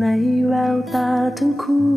ในแววตาทั้งคู่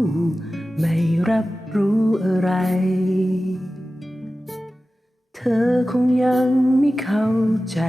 ไม่รับรู้อะไร เธอคงยังไม่เข้าใจ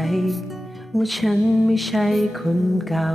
ว่าฉันไม่ใช่คนเก่า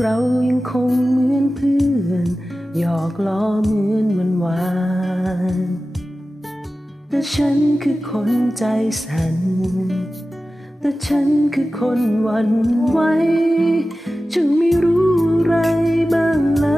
เรายังคงเหมือนเพื่อนหยอกล้อเหมือนวันวานแต่ฉันคือคนใจสั่นแต่ฉันคือคนวันไหว จึงไม่รู้อะไรบ้างเล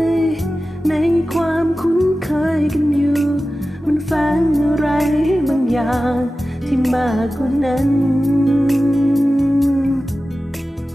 ย ในความคุ้นเคยกันอยู่ มันแฝงอะไรบางอย่างที่มากกว่านั้น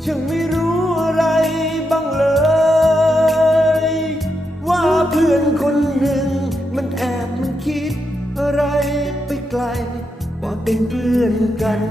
ฉันไม่รู้อะไรบ้างเลย ว่าเพื่อนคนหนึ่ง มันแอบมันคิดอะไรไปไกล ว่าเป็นเพื่อนกัน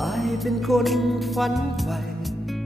ลายเป็นคนฝันใฝ่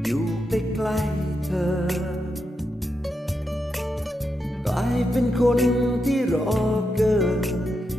อยู่ไปใกล้เธอกลายเป็นคนที่รอเกิด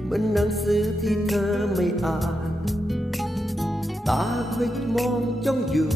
เหมือนหนังสือที่เธอไม่อ่าน ตาคอยมองจ้องอยู่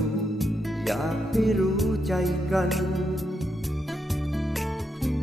อยากให้รู้ใจกัน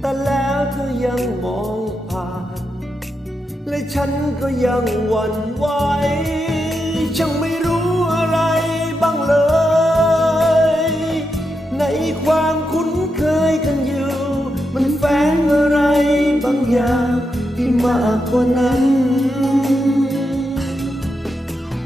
แต่แล้วเธอยังมองผ่าน และฉันก็ยังหวั่นไหวช่างไม่ บางอย่างที่มากกว่านั้น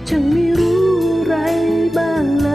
ฉันไม่รู้อะไรบ้างเล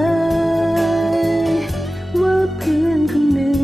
ย ว่าเพื่อนคนหนึ่ง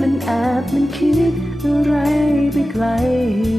มันแอบมันคิดอะไรไปไกล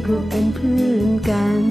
ก็เป็นเพื่อนกัน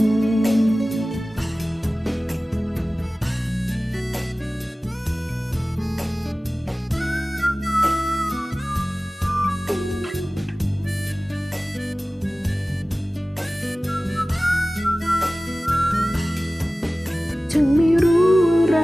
ฉันไม่รู้อะไร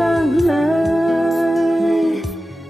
บ้างเลย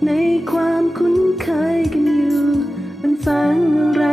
ในความคุ้นเคยกันอยู่ มันฝังอะไร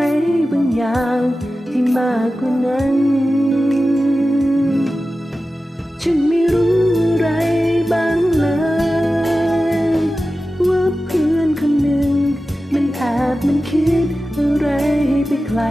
บางอย่างที่มากกว่านั้น ฉันไม่รู้อะไรบ้างเลย ว่าเพื่อนคนหนึ่ง มันแอบมันคิดอะไรไปไกล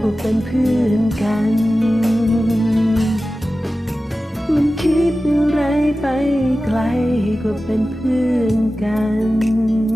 ว่าเป็นเพื่อนกัน มันคิดอะไรไปไกลก็เป็นเพื่อนกัน